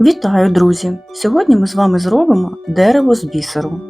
Вітаю, друзі! Сьогодні ми з вами зробимо дерево з бісеру.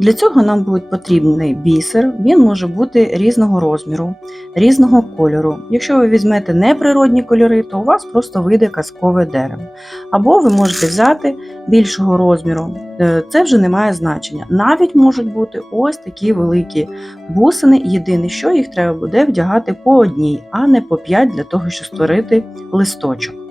Для цього нам буде потрібний бісер, він може бути різного розміру, різного кольору. Якщо ви візьмете неприродні кольори, то у вас просто вийде казкове дерево. Або ви можете взяти більшого розміру, Е, це вже не має значення. Навіть можуть бути ось такі великі бусини. Єдине, що їх треба буде вдягати по одній, а не по п'ять для того, щоб створити листочок.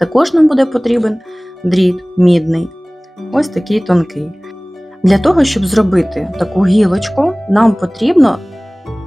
Також нам буде потрібен дріт мідний, ось такий тонкий. Для того, щоб зробити таку гілочку, нам потрібно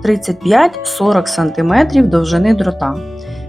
35-40 см довжини дрота.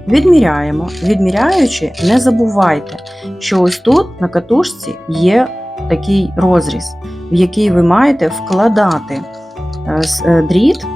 Відміряємо. Відміряючи, не забувайте, що ось тут на катушці є такий розріз, в який ви маєте вкладати е, е, дріт,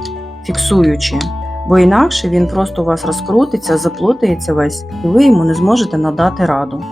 фіксуючи, бо інакше він просто у вас розкрутиться, заплутається весь, і ви йому не зможете надати раду.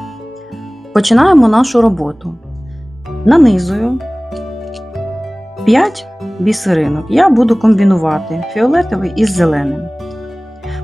Починаємо нашу роботу. Нанизую 5 бісеринок. Я буду комбінувати фіолетовий із зеленим.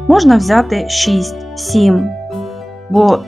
Можна взяти 6, 7, бо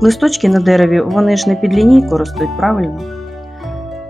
листочки на дереві вони ж не під лінійку ростуть, правильно?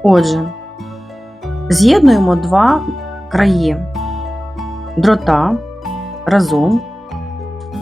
Отже, з'єднуємо два краї дрота разом,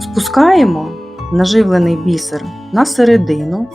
спускаємо наживлений бісер на середину.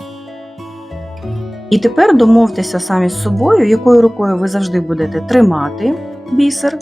І тепер домовтеся самі з собою, якою рукою ви завжди будете тримати бісер,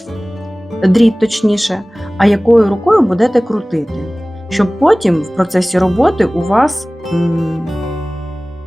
дріт точніше, а якою рукою будете крутити, щоб потім в процесі роботи у вас,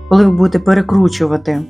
коли ви будете перекручувати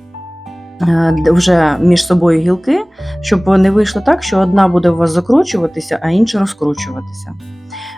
вже між собою гілки, щоб не вийшло так, що одна буде у вас закручуватися, а інша розкручуватися.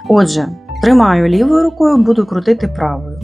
Отже, тримаю лівою рукою, буду крутити правою.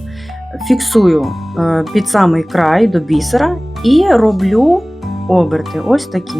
Фіксую е, під самий край до бісера і роблю оберти. Ось такі.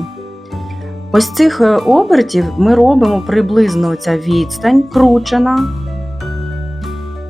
Ось цих е, обертів ми робимо приблизно ця відстань кручена.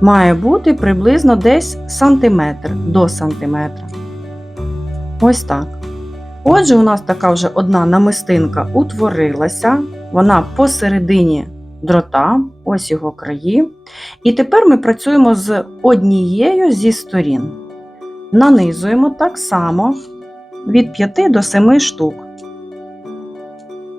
Має бути приблизно десь сантиметр до сантиметра. Ось так. Отже, у нас така вже одна намистинка утворилася. Вона посередині дрота, ось його краї. І тепер ми працюємо з однією зі сторін. Нанизуємо так само від 5 до 7 штук.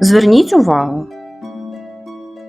Зверніть увагу.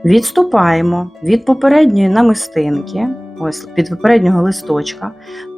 Відступаємо від попередньої намистинки, ось від попереднього листочка,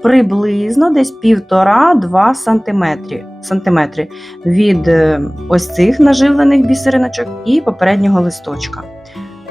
приблизно десь 1,5-2 сантиметри, сантиметри від е, ось цих наживлених бісериночок і попереднього листочка.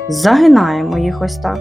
Загинаємо їх ось так.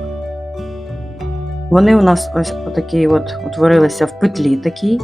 Вони у нас ось отакі от утворилися в петлі такій.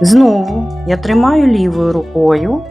Знову я тримаю лівою рукою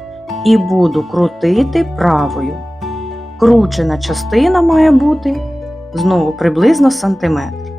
і буду крутити правою. Кручена частина має бути знову приблизно сантиметр.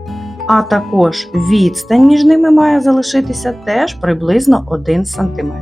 А також відстань між ними має залишитися теж приблизно 1 см.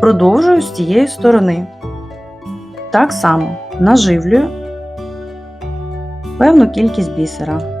Продовжую з тієї сторони. Так само наживлюю певну кількість бісера.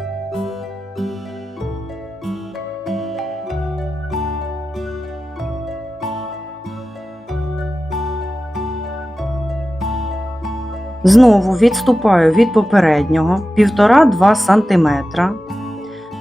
Знову відступаю від попереднього 1,5-2 см.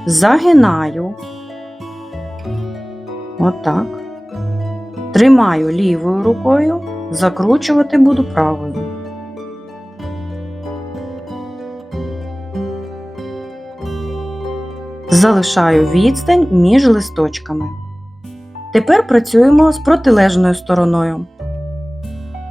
Загинаю. Отак. Тримаю лівою рукою, закручувати буду правою. Залишаю відстань між листочками. Тепер працюємо з протилежною стороною.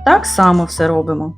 Так само все робимо.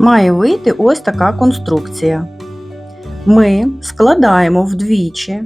Має вийти ось така конструкція. Ми складаємо вдвічі.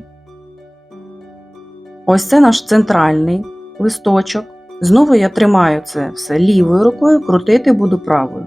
Ось це наш центральний листочок. Знову я тримаю це все лівою рукою, крутити буду правою.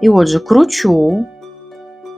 І отже, кручу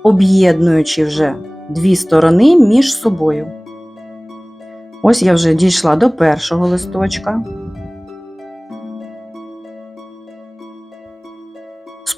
об'єднуючи вже дві сторони між собою. Ось я вже дійшла до першого листочка.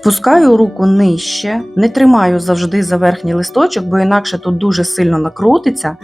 Спускаю руку нижче, не тримаю завжди за верхній листочок, бо інакше тут дуже сильно накрутиться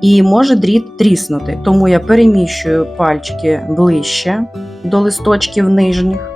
і може дріт тріснути. Тому я переміщую пальчики ближче до листочків нижніх,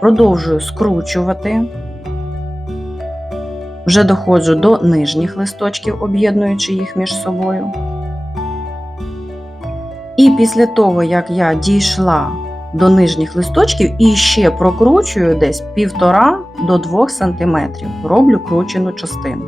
продовжую скручувати. Вже доходжу до нижніх листочків, об'єднуючи їх між собою. І після того, як я дійшла до нижніх листочків і ще прокручую десь 1,5 до 2 см. Роблю кручену частину.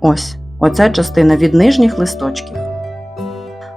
Ось, оця частина від нижніх листочків.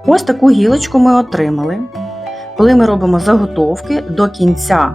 Ось таку гілочку ми отримали. Коли ми робимо заготовки, до кінця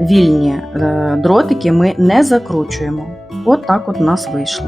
вільні е, дротики ми не закручуємо. От так от у нас вийшло.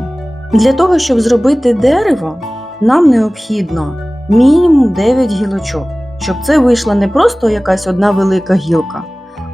Для того, щоб зробити дерево, нам необхідно мінімум 9 гілочок щоб це вийшла не просто якась одна велика гілка,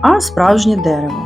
а справжнє дерево.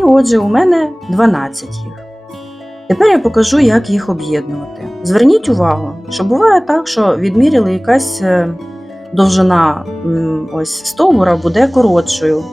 І отже, у мене 12 їх. Тепер я покажу, як їх об'єднувати. Зверніть увагу, що буває так, що відміряли якась е, довжина ось стовбура буде коротшою.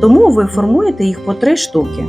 Тому ви формуєте їх по три штуки.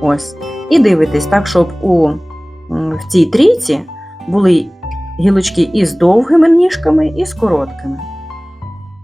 Ось. І дивитесь так, щоб у, в цій трійці були гілочки і з довгими ніжками, і з короткими.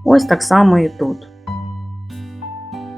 Ось так само і тут.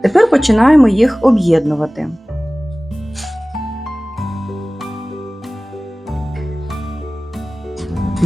Тепер починаємо їх об'єднувати.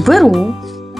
Беру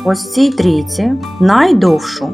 ось цій трійці найдовшу,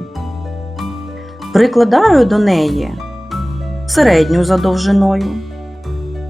прикладаю до неї середню за довжиною.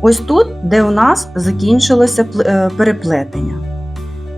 Ось тут, де у нас закінчилося е, переплетення.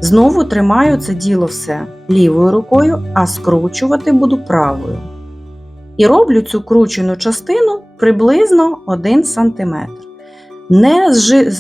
Знову тримаю це діло все лівою рукою, а скручувати буду правою. І роблю цю кручену частину приблизно 1 см. Не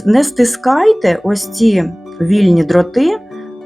не стискайте ось ці вільні дроти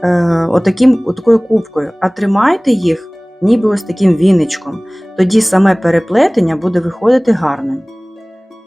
е, отаким, отакою кубкою, а тримайте їх ніби ось таким віничком. Тоді саме переплетення буде виходити гарним.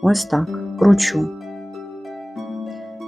Ось так, кручу.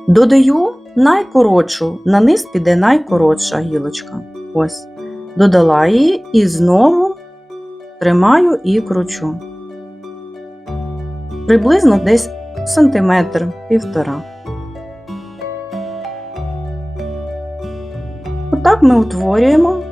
Додаю найкоротшу, на низ піде найкоротша гілочка. Ось. Додала її і знову тримаю і кручу. Приблизно десь сантиметр півтора. Отак ми утворюємо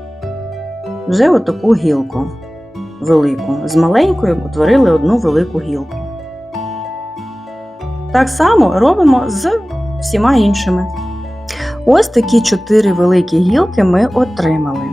вже отаку гілку велику. З маленькою утворили одну велику гілку. Так само робимо з всіма іншими. Ось такі чотири великі гілки ми отримали.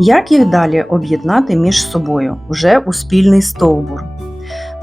Як їх далі об'єднати між собою вже у спільний стовбур?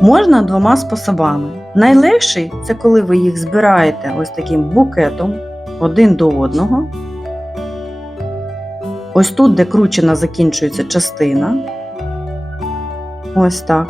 Можна двома способами. Найлегший це коли ви їх збираєте ось таким букетом один до одного. Ось тут, де кручена закінчується частина. Ось так.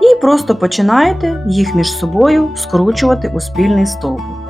І просто починаєте їх між собою скручувати у спільний стовбур.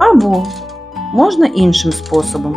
Або можна іншим способом.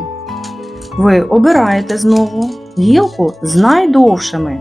Ви обираєте знову гілку з найдовшими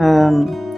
е,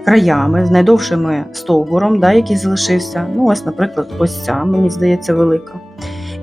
краями, з найдовшими стовбуром, да, який залишився. Ну, ось, наприклад, ось ця, мені здається, велика.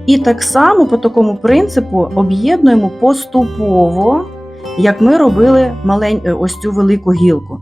І так само по такому принципу об'єднуємо поступово, як ми робили малень... Е, ось цю велику гілку.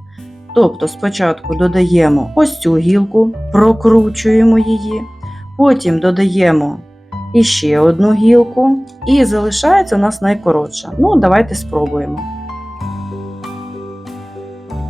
Тобто спочатку додаємо ось цю гілку, прокручуємо її, потім додаємо і ще одну гілку, і залишається у нас найкоротша. Ну, давайте спробуємо.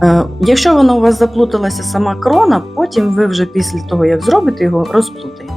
Е, якщо воно у вас заплуталася сама крона, потім ви вже після того, як зробите його, розплутаєте.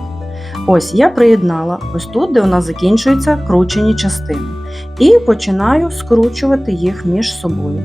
Ось я приєднала ось тут, де у нас закінчуються кручені частини. І починаю скручувати їх між собою.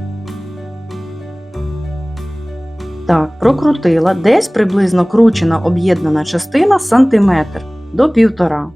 Так, прокрутила десь приблизно кручена об'єднана частина сантиметр до півтора.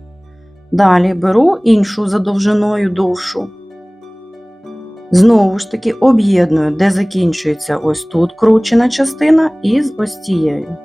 Далі беру іншу за довжиною довшу. Знову ж таки об'єдную, де закінчується ось тут кручена частина із ось цією.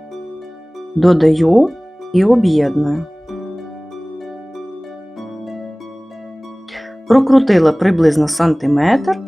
Додаю і об'єдную. Прокрутила приблизно сантиметр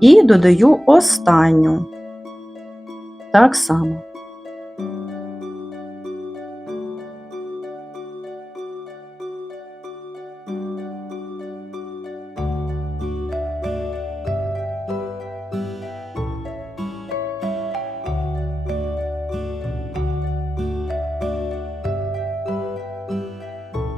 і додаю останню. Так само.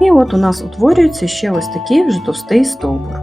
І от у нас утворюється ще ось такий вже товстий стовбур.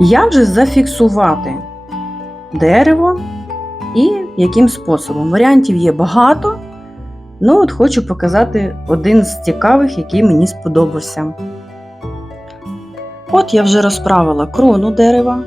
Як же зафіксувати дерево і яким способом? Варіантів є багато. Ну, от хочу показати один з цікавих, який мені сподобався. От я вже розправила крону дерева,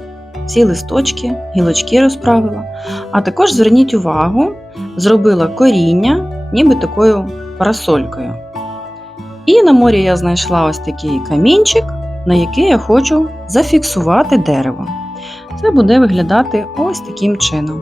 ці листочки, гілочки розправила. А також зверніть увагу, зробила коріння, ніби такою парасолькою. І на морі я знайшла ось такий камінчик, на який я хочу зафіксувати дерево. Це буде виглядати ось таким чином.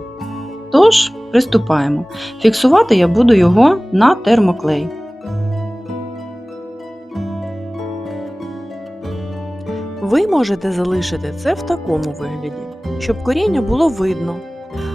Тож, приступаємо. Фіксувати я буду його на термоклей. Ви можете залишити це в такому вигляді, щоб коріння було видно.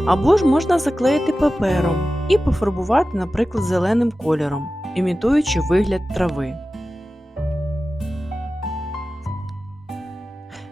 Або ж можна заклеїти папером і пофарбувати, наприклад, зеленим кольором, імітуючи вигляд трави.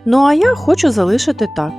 Ну а я хочу залишити так.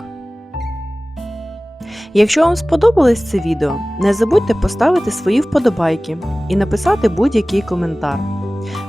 Якщо вам сподобалось це відео, не забудьте поставити свої вподобайки і написати будь-який коментар.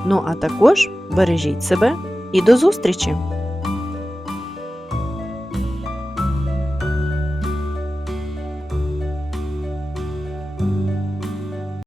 Ну а також бережіть себе і до зустрічі!